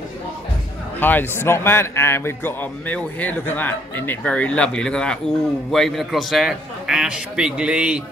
Hi, this is Knotman, and we've got our meal here. Look at that. Isn't it very lovely? Look at that. All waving across there. Ash, Big Lee.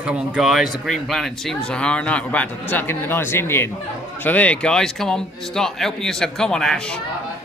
Come on, guys. The Green Planet Team Sahara Knite. We're about to tuck in the nice Indian. So there, guys. Come on. Start helping yourself. Come on, Ash.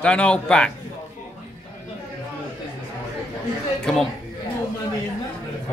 Don't hold back. Come on.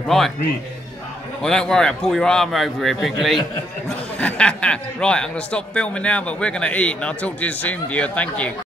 Right. Well, don't worry. I'll pull your arm over here, Big Lee. right, I'm going to stop filming now, but we're going to eat, and I'll talk to you soon, viewer. Thank you.